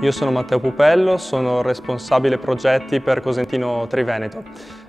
Io sono Matteo Pupello, sono responsabile progetti per Cosentino Triveneto.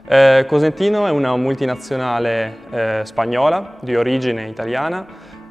Eh, Cosentino è una multinazionale eh, spagnola di origine italiana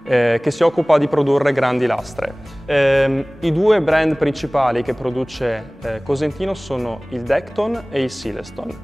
eh, che si occupa di produrre grandi lastre. Ehm, I due brand principali che produce eh, Cosentino sono il Decton e il Silestone.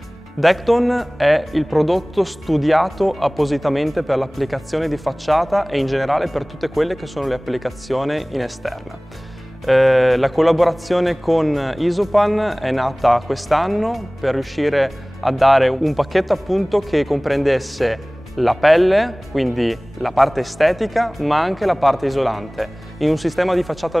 Decton è il prodotto studiato appositamente per l'applicazione di facciata e in generale per tutte quelle che sono le applicazioni in esterna. Eh, la collaborazione con Isopan è nata quest'anno per riuscire a dare un pacchetto appunto che comprendesse la pelle, quindi la parte estetica, ma anche la parte isolante, in un sistema di facciata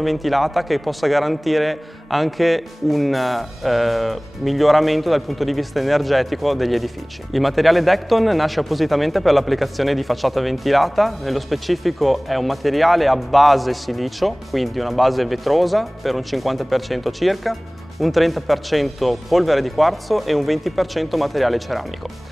ventilata che possa garantire anche un eh, miglioramento dal punto di vista energetico degli edifici. Il materiale Decton nasce appositamente per l'applicazione di facciata ventilata, nello specifico è un materiale a base silicio, quindi una base vetrosa per un 50% circa, un 30% polvere di quarzo e un 20% materiale ceramico.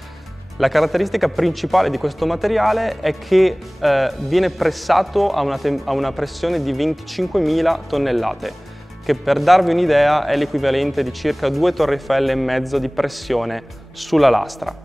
La caratteristica principale di questo materiale è che eh, viene pressato a una, a una pressione di 25.000 tonnellate, che per darvi un'idea è l'equivalente di circa due torri Eiffel e mezzo di pressione sulla lastra.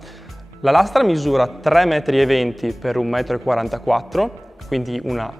La lastra misura 3,20 m per 1,44 m, quindi una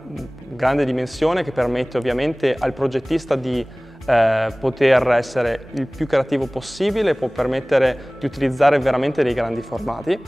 grande dimensione che permette ovviamente al progettista di eh, poter essere il più creativo possibile, può permettere di utilizzare veramente dei grandi formati.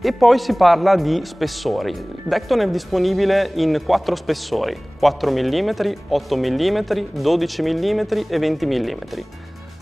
E poi si parla di spessori. Decton è disponibile in quattro spessori, 4 mm, 8 mm, 12 mm e 20 mm.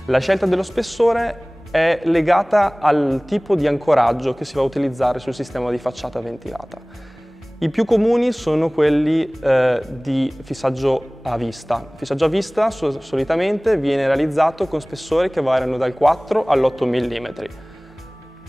La scelta dello spessore è legata al tipo di ancoraggio che si va a utilizzare sul sistema di facciata ventilata. I più comuni sono quelli eh, di fissaggio a vista. Il fissaggio a vista so solitamente viene realizzato con spessori che variano dal 4 all'8 mm.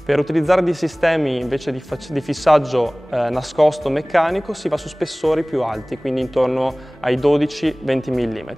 Per utilizzare dei sistemi invece di, di fissaggio eh, nascosto meccanico si va su spessori più alti, quindi intorno ai 12-20 mm.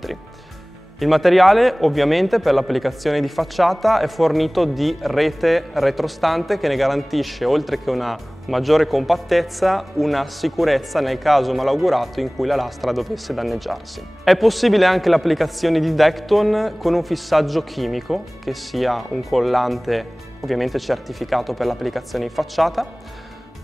Il materiale ovviamente per l'applicazione di facciata è fornito di rete retrostante che ne garantisce oltre che una maggiore compattezza una sicurezza nel caso malaugurato in cui la lastra dovesse danneggiarsi. È possibile anche l'applicazione di Decton con un fissaggio chimico che sia un collante ovviamente certificato per l'applicazione in facciata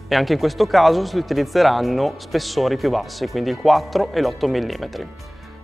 e anche in questo caso si utilizzeranno spessori più bassi, quindi il 4 e l'8 mm.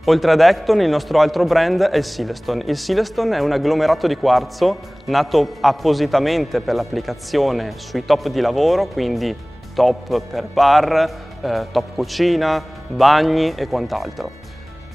Oltre ad Acton, il nostro altro brand è il Silestone. Il Silestone è un agglomerato di quarzo nato appositamente per l'applicazione sui top di lavoro, quindi top per bar, eh, top cucina, bagni e quant'altro.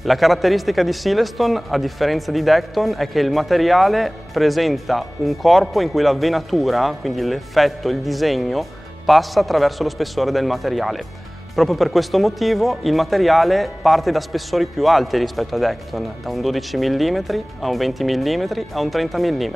La caratteristica di Silestone, a differenza di Decton, è che il materiale presenta un corpo in cui la venatura, quindi l'effetto, il disegno, passa attraverso lo spessore del materiale. Proprio per questo motivo il materiale parte da spessori più alti rispetto ad Acton, da un 12 mm a un 20 mm a un 30 mm.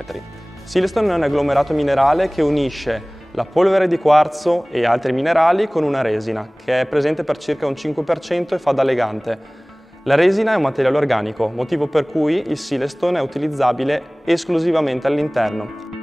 Silestone è un agglomerato minerale che unisce la polvere di quarzo e altri minerali con una resina, che è presente per circa un 5% e fa da legante. La resina è un materiale organico, motivo per cui il Silestone è utilizzabile esclusivamente all'interno.